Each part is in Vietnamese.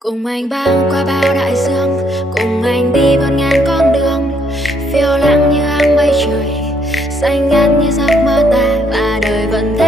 cùng anh băng qua bao đại dương, cùng anh đi vượt ngàn con đường. Phiêu lãng như áng mây trời, xanh ngát như giấc mơ ta, và đời vẫn thế.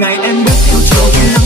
night and with you choking